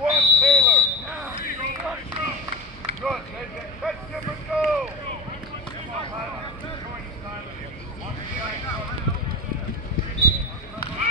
one, Taylor. Good, Jason. Catch him go.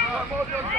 Come on,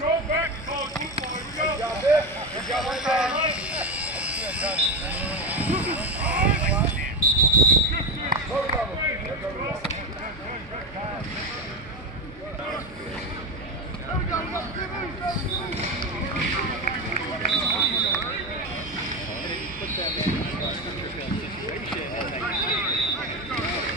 Go back, go, keep going. We go. You got this. You got one time.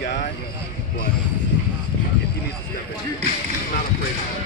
Guy, but if he needs to step in, he's not afraid.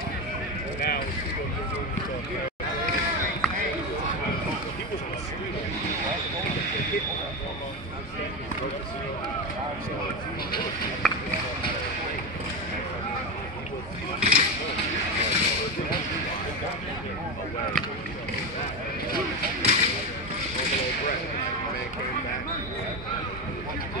Here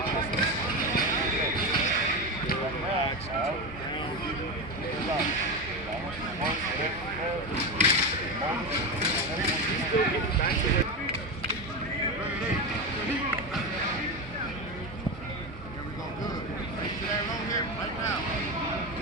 we go, good. Right to that low hip, right now.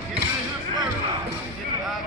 Get to the hip first. Get the eye.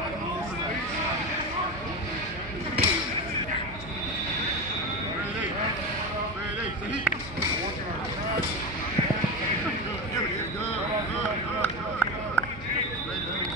Ready, ready, to heat. Good, here it is, good, good, good, good. Ready, ready,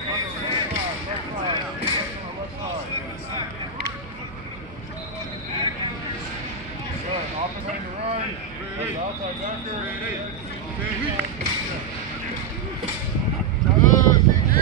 ready, to heat. Good, CG.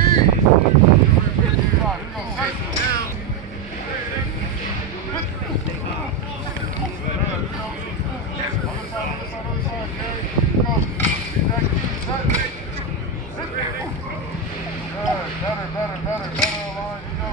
Down. Better, better, better, better align. You go.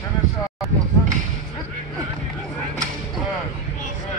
Finish up. Good, good,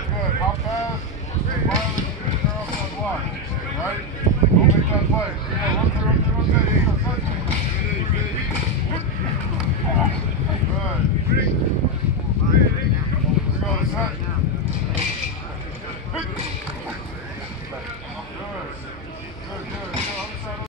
good. How fast? Violence is your up on block. Right? Don't make that play. You know, rotate, rotate, rotate.